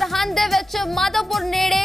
ਸਰਹੰਦ ਦੇ ਵਿੱਚ ਮਾਧੋਪੁਰ ਨੇੜੇ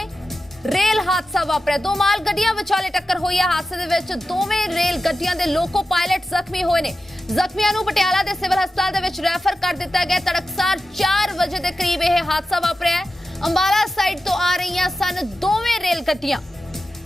ਰੇਲ ਹਾਦਸਾ ਵਾਪਰਿਆ। ਦੋ ਮਾਲ ਗੱਡੀਆਂ ਵਿਚਾਲੇ ਟੱਕਰ ਹੋਈ ਹੈ ਹਾਦਸੇ ਦੇ ਵਿੱਚ ਦੋਵੇਂ ਰੇਲ ਗੱਡੀਆਂ ਦੇ ਲੋਕੋ ਪਾਇਲਟ ਜ਼ਖਮੀ ਹੋਏ ਨੇ। ਜ਼ਖਮੀਆਂ ਨੂੰ ਪਟਿਆਲਾ ਦੇ ਸਿਵਲ ਹਸਪਤਾਲ ਦੇ ਵਿੱਚ ਰੈਫਰ ਕਰ ਦਿੱਤਾ ਗਿਆ। ਤੜਕਸਾਰ 4 ਵਜੇ ਦੇ ਕਰੀਬ ਇਹ ਹਾਦਸਾ ਵਾਪਰਿਆ। ਅੰਬਾਲਾ ਸਾਈਡ ਤੋਂ ਆ ਰਹੀਆਂ ਸਨ ਦੋਵੇਂ ਰੇਲ ਗੱਡੀਆਂ।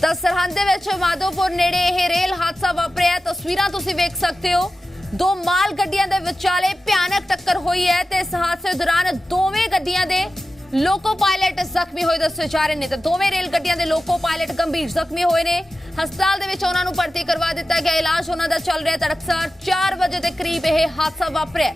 ਤਾਂ ਸਰਹੰਦ ਦੇ ਵਿੱਚ ਮਾਧੋਪੁਰ ਨੇੜੇ ਇਹ ਰੇਲ ਹਾਦਸਾ ਵਾਪਰਿਆ। ਤਸਵੀਰਾਂ ਤੁਸੀਂ ਵੇਖ ਸਕਦੇ ਹੋ। ਦੋ ਮਾਲ ਗੱਡੀਆਂ ਦੇ ਵਿਚਾਲੇ ਭਿਆਨਕ ਟੱਕਰ ਹੋਈ ਹੈ ਤੇ ਇਸ ਹਾਦਸੇ ਦੌਰਾਨ ਦੋਵੇਂ ਗੱਡੀਆਂ ਦੇ ਲੋਕੋ ਪਾਇਲਟ ਜ਼ਖਮੀ ਹੋਏ ਦੱਸੇ ਜਾ ਰਹੇ ਨੇ ਤੇ ਦੋਵੇਂ ਰੇਲ ਗੱਡੀਆਂ ਦੇ ਲੋਕੋ ਪਾਇਲਟ ਗੰਭੀਰ ਜ਼ਖਮੀ ਹੋਏ ਨੇ। ਹਸਪਤਾਲ ਦੇ ਵਿੱਚ ਉਹਨਾਂ ਨੂੰ ਭਰਤੀ ਕਰਵਾ ਦਿੱਤਾ ਗਿਆ। ਇਲਾਜ ਉਹਨਾਂ ਦਾ ਚੱਲ ਰਿਹਾ। ਤੜਕਸਾਰ 4 ਵਜੇ ਦੇ ਕਰੀਬ ਇਹ ਹਾਦਸਾ ਵਾਪਰਿਆ।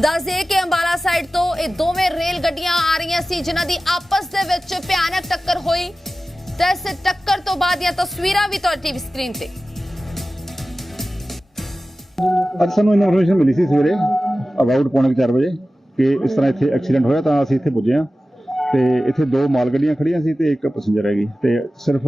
ਦੱਸ ਦਈਏ ਕਿ ਅੰਬਾਲਾ ਸਾਈਡ ਤੋਂ ਇਹ ਦੋਵੇਂ ਰੇਲ ਗੱਡੀਆਂ ਆ ਰਹੀਆਂ ਸੀ, ਜਿਨ੍ਹਾਂ ਦੀ ਆਪਸ ਦੇ ਵਿੱਚ ਭਿਆਨਕ ਟੱਕਰ ਹੋਈ। ਤੇ ਇਸ ਟੱਕਰ ਤੋਂ ਬਾਅਦ ਦੀਆਂ ਤਸਵੀਰਾਂ ਵੀ ਤੁਹਾਡੀ ਟੀਵੀ ਸਕਰੀਨ ਤੇ। ਅੱਜ ਸਾਨੂੰ ਇਨਫੋਰਮੇਸ਼ਨ ਮਿਲੀ ਸੀ ਸਵੇਰੇ ਅਬਾਊਟ ਪੌਣੇ 4 ਵਜੇ, ਕਿ ਇਸ ਤਰ੍ਹਾਂ ਇੱਥੇ ਐਕਸੀਡੈਂਟ ਹੋਇਆ ਤਾਂ ਅਸੀਂ ਇੱਥੇ ਪੁੱਜੇ ਹਾਂ। ਤੇ ਇੱਥੇ ਦੋ ਮਾਲ ਗੱਡੀਆਂ ਖੜੀਆਂ ਸੀ ਤੇ ਇੱਕ ਪੈਸੇਂਜਰ ਹੈਗੀ। ਤੇ ਸਿਰਫ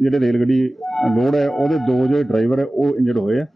ਜਿਹੜੇ ਰੇਲ ਗੱਡੀ ਲੋਡ ਹੈ ਉਹਦੇ ਦੋ ਜਿਹੜੇ ਡਰਾਈਵਰ ਹੈ ਉਹ ਇੰਜਰਡ ਹੋਏ ਆ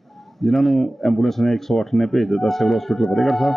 ਜਿਨ੍ਹਾਂ ਨੂੰ ਐਂਬੂਲੈਂਸ ਨੇ 108 ਨੇ ਭੇਜ ਦਿੱਤਾ ਸਿਵਲ ਹਸਪੀਟਲ ਫਤਿਹਗੜ੍ਹ ਸਾਹਿਬ।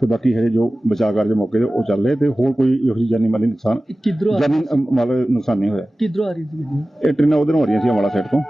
ਤੇ ਬਾਕੀ ਹਜੇ ਜੋ ਬਚਾਅ ਕਾਰਜ ਮੌਕੇ ਤੇ ਉਹ ਚੱਲ ਰਹੇ ਤੇ ਹੋਰ ਕੋਈ ਇਹੋ ਜਿਹੀ ਜਾਨੀ ਮਾਲੀ ਨੁਕਸਾਨ ਕਿੱਧਰੋਂ ਆ ਜਾਨੀ ਅਮ, ਮਾਲ ਨੁਕਸਾਨ ਨਹੀਂ ਹੋਇਆ। ਕਿੱਧਰੋਂ ਆ ਰਹੀ ਸੀ ਗੱਡੀ? ਇਹ ਟ੍ਰੇਨਾਂ ਉਧਰੋਂ ਆ ਰਹੀਆਂ ਸੀ ਅੰਬਾਲਾ ਸਾਈਡ ਤੋਂ।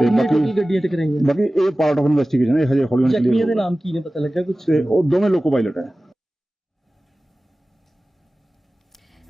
ਤੇ ਬਾਕੀ- ਗੱਡੀਆਂ ਟਕਰਾਈਆਂ? ਬਾਕੀ ਇਹ ਪਾਰਟ ਆਫ ਇਨਵੈਸਟੀਗੇਸ਼ਨ ਹੈ ਇਹ ਹਜੇ ਹੌਲੀ ਹੌਲੀ ਜ਼ਖਮੀਆਂ ਦੇ। ਨਾਮ ਕੀ ਨੇ ਪਤਾ ਲੱਗਾ ਕੁਝ ਤੇ ਉਹ ਦੋਵੇਂ ਲੋਕੋ ਪਾਇਲਟ ਹੈ।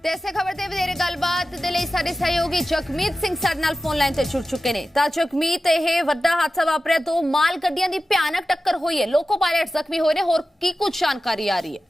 ਤੇ ਇਸੇ ਖਬਰ ਤੇ ਵਧੇਰੇ ਗੱਲਬਾਤ ਦੇ ਲਈ ਸਾਡੇ ਸਹਿਯੋਗੀ ਜਗਮੀਤ ਸਿੰਘ ਸਾਡੇ ਨਾਲ ਫੋਨ ਲਾਈਨ ਤੇ ਜੁੜ ਚੁੱਕੇ ਨੇ। ਤਾਂ ਜਗਮੀਤ ਇਹ ਵੱਡਾ ਹਾਦਸਾ ਵਾਪਰਿਆ। ਦੋ ਮਾਲ ਗੱਡੀਆਂ ਦੀ ਭਿਆਨਕ ਟੱਕਰ ਹੋਈ ਹੈ। ਲੋਕੋ ਪਾਇਲਟ ਜ਼ਖਮੀ ਹੋਏ ਨੇ। ਹੋਰ ਕੀ ਕੁਝ ਜਾਣਕਾਰੀ ਆ ਰਹੀ ਹੈ?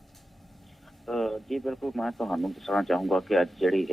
ਜੀ ਬਿਲਕੁਲ ਮੈਂ ਤੁਹਾਨੂੰ ਦੱਸਣਾ ਚਾਹੂੰਗਾ ਕਿ ਅੱਜ ਜਿਹੜੀ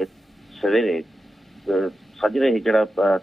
ਸਵੇਰੇ ਅਹ ਹੀ ਜਿਹੜਾ ਅਹ,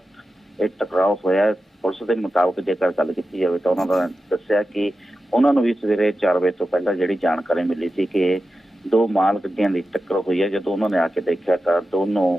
ਇਹ ਟਕਰਾਅ ਹੋਇਆ ਪੁਲਿਸ ਦੇ ਮੁਤਾਬਕ ਜੇਕਰ ਗੱਲ ਕੀਤੀ ਜਾਵੇ ਤਾਂ ਉਹਨਾਂ ਦਾ ਦੱਸਿਆ ਕਿ ਉਹਨਾਂ ਨੂੰ ਵੀ ਸਵੇਰੇ 4 ਵਜੇ ਤੋਂ ਪਹਿਲਾਂ ਜਿਹੜੀ ਜਾਣਕਾਰੀ ਮਿਲੀ ਸੀ ਕਿ ਦੋ ਮਾਲ ਗੱਡੀਆਂ ਦੀ ਟੱਕਰ ਹੋਈ ਹੈ। ਜਦੋਂ ਉਹਨਾਂ ਨੇ ਆ ਕੇ ਦੇਖਿਆ ਤਾਂ ਦੋਨੋਂ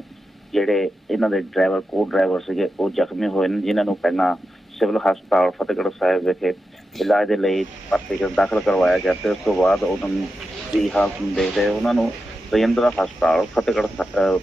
ਜਿਹੜੇ ਇਹਨਾਂ ਦੇ ਡਰਾਈਵਰ ਕੋ ਡਰਾਈਵਰ ਸੀਗੇ, ਉਹ ਜ਼ਖਮੀ ਹੋਏ ਨੇ, ਜਿਨ੍ਹਾਂ ਨੂੰ ਪਹਿਲਾਂ ਸਿਵਲ ਹਸਪਤਾਲ ਫਤਿਹਗੜ੍ਹ ਸਾਹਿਬ ਵਿਖੇ ਇਲਾਜ ਦੇ ਲਈ ਭਰਤੀ ਕਰ ਦਾਖਲ ਕਰਵਾਇਆ ਗਿਆ ਤੇ ਉਸ ਤੋਂ ਬਾਅਦ ਉਹਨਾਂ ਨੂੰ ਦੀ ਹਾਲਤ ਨੂੰ ਦੇਖਦੇ ਉਹਨਾਂ ਨੂੰ ਰਜਿੰਦਰਾ ਹਸਪਤਾਲ, ਫਤਿਹਗੜ੍ਹ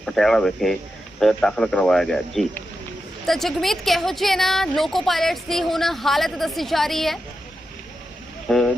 ਪਟਿਆਲਾ ਵਿਖੇ ਦਾਖਲ ਕਰਵਾਇਆ ਗਿਆ। ਜੀ। ਤਾਂ ਜਗਮੀਤ, ਕਿਹੋ ਜਿਹੇ ਨਾ ਲੋਕੋ ਪਾਇਲਟਸ ਦੀ ਹੁਣ ਹਾਲਤ ਦੱਸੀ ਜਾ ਰਹੀ ਹੈ?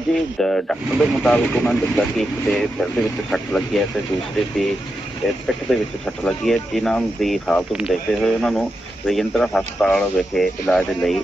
ਜੀ ਡਾਕਟਰ ਦੇ ਮੁਤਾਬਕ ਉਹਨਾਂ ਨੇ ਦੱਸਿਆ ਕਿ ਇੱਕ ਦੇ ਸਿਰ ਦੇ ਵਿੱਚ ਸੱਟ ਲੱਗੀ ਹੈ ਤੇ ਦੂਸਰੇ ਦੇ ਪਿੱਠ ਦੇ ਵਿੱਚ ਸੱਟ ਲੱਗੀ ਹੈ, ਜਿਨ੍ਹਾਂ ਦੀ ਹਾਲਤ ਨੂੰ ਦੇਖਦੇ ਹੋਏ ਉਹਨਾਂ ਨੂੰ ਰਜਿੰਦਰਾ ਹਸਪਤਾਲ ਵਿਖੇ ਇਲਾਜ ਲਈ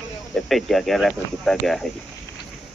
ਭੇਜਿਆ ਗਿਆ, ਰੈਫਰ ਕੀਤਾ ਗਿਆ ਹੈ ਜੀ।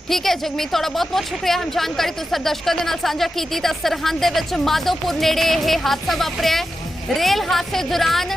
ਠੀਕ ਹੈ ਜਗਮੀਤ, ਤੁਹਾਡਾ ਬਹੁਤ ਬਹੁਤ ਸ਼ੁਕਰੀਆ। ਹਮ ਜਾਣਕਾਰੀ ਤੁਸੀਂ ਦਰਸ਼ਕਾਂ ਦੇ ਨਾਲ ਸਾਂਝਾ ਕੀਤੀ ਤਾਂ ਸਰਹੰਦ ਦੇ ਵਿੱਚ ਮਾਧੋਪੁਰ ਨੇੜੇ ਇਹ ਹਾਦਸਾ ਵਾਪਰਿਆ ਹੈ। ਰੇਲ ਹਾਦਸੇ ਦੌਰਾਨ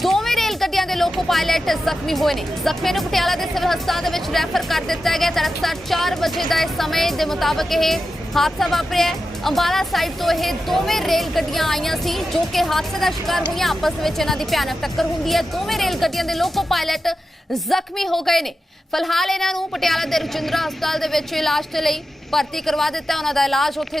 ਦੋਵੇਂ ਰੇਲ ਗੱਡੀਆਂ ਦੇ ਲੋਕੋ ਪਾਇਲਟ ਜ਼ਖਮੀ ਹੋਏ ਨੇ। ਜ਼ਖਮੀਆਂ ਨੂੰ ਪਟਿਆਲਾ ਦੇ ਸਿਵਲ ਹਸਪਤਾਲ ਦੇ ਵਿੱਚ ਰੈਫਰ ਕਰ ਦਿੱਤਾ ਗਿਆ। ਤੜਕਸਾਰ 4 ਵਜੇ ਦਾ ਇਸ ਸਮੇਂ ਦੇ ਮੁਤਾਬਕ ਇਹ ਹਾਦਸਾ ਵਾਪਰਿਆ ਅੰਬਾਲਾ ਸਾਈਡ ਤੋਂ ਇਹ ਦੋਵੇਂ ਰੇਲ ਗੱਡੀਆਂ ਆਈਆਂ ਸੀ, ਜੋ ਕਿ ਹਾਦਸੇ ਦਾ ਸ਼ਿਕਾਰ ਹੋਈਆਂ। ਆਪਸ ਵਿੱਚ ਇਹਨਾਂ ਦੀ ਭਿਆਨਕ ਟੱਕਰ ਹੁੰਦੀ ਹੈ। ਦੋਵੇਂ ਰੇਲ ਗੱਡੀਆਂ ਦੇ ਲੋਕੋ ਪਾਇਲਟ ਜ਼ਖਮੀ ਹੋ ਗਏ ਨੇ। ਫਿਲਹਾਲ ਇਹਨਾਂ ਨੂੰ ਪਟਿਆਲਾ ਦੇ ਰਜਿੰਦਰਾ ਹਸਪਤਾਲ ਦੇ ਵਿੱਚ ਇਲਾਜ ਦੇ ਲਈ ਭਰਤੀ ਕਰਵਾ ਦਿੱਤਾ। ਉਹਨਾਂ ਦਾ ਇਲਾਜ ਉੱਥੇ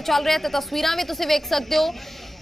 ਚੱਲ ਰਿਹਾ ਤੇ ਤਸਵੀਰਾਂ ਵੀ ਤੁਸੀਂ ਵੇਖ ਸਕਦੇ ਹੋ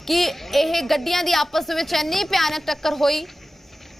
ਕਿ ਇਹ ਗੱਡੀਆਂ ਦੀ ਆਪਸ ਦੇ ਵਿੱਚ ਇੰਨੀ ਭਿਆਨਕ ਟੱਕਰ ਹੋਈ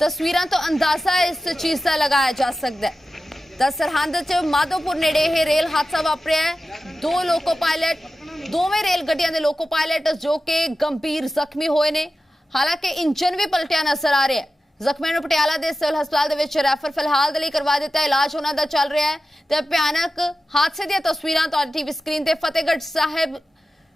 ਤਸਵੀਰਾਂ ਤੋਂ ਅੰਦਾਜ਼ਾ ਇਸ ਚੀਜ਼ ਦਾ ਲਗਾਇਆ ਜਾ ਸਕਦਾ ਹੈ। ਤਾਂ ਸਰਹੰਦ ਚ ਮਾਧੋਪੁਰ ਨੇੜੇ ਇਹ ਰੇਲ ਹਾਦਸਾ ਵਾਪਰਿਆ ਦੋ ਲੋਕੋ ਪਾਇਲਟ, ਦੋਵੇਂ ਰੇਲ ਗੱਡੀਆਂ ਦੇ ਲੋਕੋ ਪਾਇਲਟ ਜੋ ਕਿ ਗੰਭੀਰ ਜ਼ਖਮੀ ਹੋਏ ਨੇ। ਹਾਲਾਂਕਿ ਇੰਜਨ ਵੀ ਪਲਟਿਆ ਨਜ਼ਰ ਆ ਰਿਹਾ ਹੈ। ਜ਼ਖਮੀਆਂ ਨੂੰ ਪਟਿਆਲਾ ਦੇ ਸਿਵਲ ਹਸਪਤਾਲ ਦੇ ਵਿੱਚ ਰੈਫਰ ਫਿਲਹਾਲ ਦੇ ਲਈ ਕਰਵਾ ਦਿੱਤਾ ਇਲਾਜ ਉਹਨਾਂ ਦਾ ਚੱਲ ਰਿਹਾ ਹੈ ਤੇ ਭਿਆਨਕ ਹਾਦਸੇ ਦੀਆਂ ਤਸਵੀਰਾਂ ਤੁਹਾਡੀ ਟੀਵੀ ਸਕਰੀਨ ਤੇ ਫਤਿਹਗੜ੍ਹ ਸਾਹਿਬ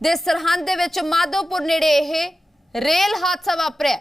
ਦੇ ਸਰਹੰਦ ਦੇ ਵਿੱਚ ਮਾਧੋਪੁਰ ਨੇੜੇ ਇਹ ਰੇਲ ਹਾਦਸਾ ਵਾਪਰਿਆ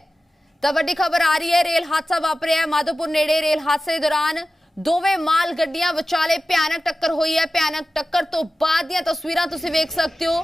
ਤਾਂ ਵੱਡੀ ਖਬਰ ਆ ਰਹੀ ਹੈ, ਰੇਲ ਹਾਦਸਾ ਵਾਪਰਿਆ ਮਾਧੋਪੁਰ ਨੇੜੇ ਰੇਲ ਹਾਦਸੇ ਦੌਰਾਨ ਦੋਵੇਂ ਮਾਲ ਗੱਡੀਆਂ ਵਿਚਾਲੇ ਭਿਆਨਕ ਟੱਕਰ ਹੋਈ ਹੈ। ਭਿਆਨਕ ਟੱਕਰ ਤੋਂ ਬਾਅਦ ਦੀਆਂ ਤਸਵੀਰਾਂ ਤੁਸੀਂ ਵੇਖ ਸਕਦੇ ਹੋ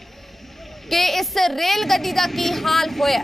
ਕਿ ਇਸ ਰੇਲ ਗੱਡੀ ਦਾ ਕੀ ਹਾਲ ਹੋਇਆ।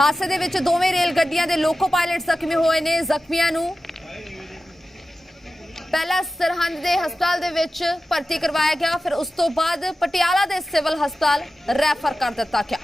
ਹਾਦਸੇ ਦੇ ਵਿੱਚ ਦੋਵੇਂ ਰੇਲ ਗੱਡੀਆਂ ਦੇ ਲੋਕੋ ਪਾਇਲਟ ਜ਼ਖਮੀ ਹੋਏ ਨੇ। ਜ਼ਖਮੀਆਂ ਨੂੰ ਪਹਿਲਾਂ ਸਰਹੰਦ ਦੇ ਹਸਪਤਾਲ ਦੇ ਵਿੱਚ ਭਰਤੀ ਕਰਵਾਇਆ ਗਿਆ। ਫਿਰ ਉਸ ਤੋਂ ਬਾਅਦ ਪਟਿਆਲਾ ਦੇ ਸਿਵਲ ਹਸਪਤਾਲ ਰੈਫਰ ਕਰ ਦਿੱਤਾ ਗਿਆ।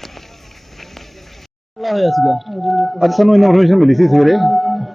ਹਮਲਾ ਹੋਇਆ ਸੀਗਾ। ਅੱਜ ਸਾਨੂੰ ਇਨਫੋਰਮੇਸ਼ਨ ਮਿਲੀ ਸੀ ਸਵੇਰੇ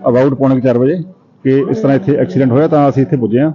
ਅਬਾਊਟ ਪੌਣੇ 4 ਵਜੇ, ਕਿ ਇਸ ਤਰ੍ਹਾਂ ਇੱਥੇ ਐਕਸੀਡੈਂਟ ਹੋਇਆ ਤਾਂ ਅਸੀਂ ਇੱਥੇ ਪੁੱਜੇ ਹਾਂ।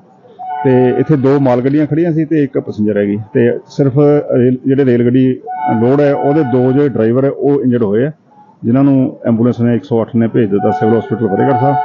ਤੇ ਇੱਥੇ ਦੋ ਮਾਲ ਗੱਡੀਆਂ ਖੜੀਆਂ ਸੀ ਤੇ ਇੱਕ ਪੈਸੇਂਜਰ ਹੈਗੀ। ਤੇ ਸਿਰਫ ਰੇਲ- ਜਿਹੜੇ ਰੇਲ ਗੱਡੀ ਲੋਡ ਹੈ, ਉਹਦੇ ਦੋ ਜਿਹੜੇ ਡਰਾਈਵਰ ਹੈ, ਉਹ ਇੰਜਰਡ ਹੋਏ ਆ। ਜਿਨ੍ਹਾਂ ਨੂੰ ਐਂਬੂਲੈਂਸ ਨੇ 108 ਨੇ ਭੇਜ ਦਿੱਤਾ, ਸਿਵਲ ਹਸਪੀਟਲ ਫਤਿਹਗੜ੍ਹ ਸਾਹਿਬ।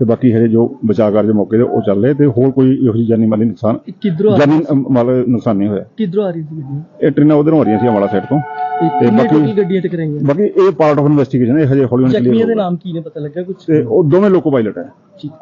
ਤੇ ਬਾਕੀ ਹਜੇ ਜੋ ਬਚਾਅ ਕਾਰਜ ਮੌਕੇ ਤੇ ਉਹ ਚੱਲ ਰਹੇ ਤੇ ਹੋਰ ਕੋਈ ਇਹੋ ਜਿਹੀ ਜਾਨੀ ਮਾਲੀ ਨੁਕਸਾਨ ਕਿੱਧਰੋਂ ਆ ਜਾਨੀ ਅਮ, ਮਾਲ ਨੁਕਸਾਨ ਨਹੀਂ ਹੋਇਆ। ਕਿੱਧਰੋਂ ਆ ਰਹੀ ਸੀ ਗੱਡੀ? ਇਹ ਟ੍ਰੇਨਾਂ ਉਧਰੋਂ ਆ ਰਹੀਆਂ ਸੀ ਅੰਬਾਲਾ ਸਾਈਡ ਤੋਂ। ਤੇ ਕਿੰਨੇ ਬਾਕੀ- ਟੋਟਲ ਗੱਡੀਆਂ ਟਕਰਾਈਆਂ ਬਾਕੀ ਇਹ ਪਾਰਟ ਆਫ ਇਨਵੈਸਟੀਗੇਸ਼ਨ ਹੈ ਇਹ ਹਜੇ ਹੌਲੀ ਹੌਲੀ clear ਜ਼ਖਮੀਆਂ ਦੇ ਹੋਊਗਾ। ਨਾਮ ਕੀ ਨੇ ਪਤਾ ਲੱਗਾ ਕੁਝ ਤੇ ਉਹ ਦੋਵੇਂ ਲੋਕੋ ਪਾਇਲਟ ਹੈ। ਠੀਕ।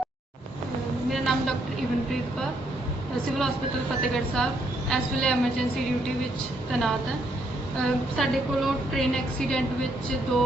ਮੇਰਾ ਨਾਮ doctor Ivanpreet Kaur civil hospital Fatehgarh Sahib. ਇਸ ਵੇਲੇ ਐਮਰਜੈਂਸੀ ਡਿਊਟੀ ਵਿੱਚ ਤੈਨਾਤ ਹੈ। ਅਹ ਸਾਡੇ ਕੋਲੋਂ ਟ੍ਰੇਨ ਐਕਸੀਡੈਂਟ ਵਿੱਚ ਦੋ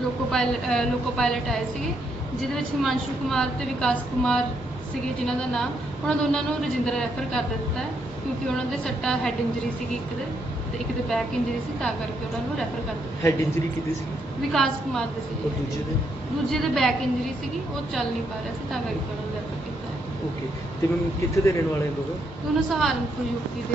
ਲੋਕੋ ਪਾਇਲਟ ਲੋਕੋ ਪਾਇਲਟ ਆਏ ਸੀਗੇ। ਜਿਹਦੇ ਵਿੱਚ ਹਿਮਾਂਸ਼ੂ ਕੁਮਾਰ ਤੇ ਵਿਕਾਸ ਕੁਮਾਰ ਸੀਗੇ ਜਿਨ੍ਹਾਂ ਦਾ ਨਾਮ ਉਹਨਾਂ ਦੋਨਾਂ ਨੂੰ ਰਜਿੰਦਰ ਰੈਫਰ ਕਰ ਦਿੱਤਾ ਹੈ ਕਿਉਂਕਿ ਉਹਨਾਂ ਦੇ ਸੱਟਾ ਹੈਡ ਇੰਜਰੀ ਸੀਗੀ ਇੱਕ ਦੇ ਤੇ ਇੱਕ ਦੇ ਬੈਕ ਇੰਜਰੀ ਸੀ ਤਾਂ ਕਰਕੇ ਉਹਨਾਂ ਨੂੰ ਰੈਫਰ ਕਰ ਦਿੱਤਾ। ਹੈਡ ਇੰਜਰੀ ਕਿਤੇ ਸੀ ਵਿਕਾਸ ਕੁਮਾਰ ਦੇ ਸੀ ਔਰ ਦੂਜੇ ਦੇ? ਦੂਜੇ ਦੇ ਬੈਕ ਇੰਜਰੀ ਸੀਗੀ ਉਹ ਚੱਲ ਨਹੀਂ ਪਾ ਰਿਹਾ ਸੀ ਤਾਂ ਕਰਕੇ ਉਹਨਾਂ ਨੂੰ ਰੈਫਰ ਕੀਤਾ ਹੈ। ਓਕੇ ਤੇ ਮੈਂ ਕਿੱਥੇ ਦੇ ਰਹਿਣ ਵਾਲੇ ਲੋਕ ਦੋਨੋਂ ਸਹਾਰਨਪੁਰ ਯੂਪੀ ਦੇ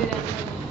ਰਹਿਣ ਵਾਲੇ।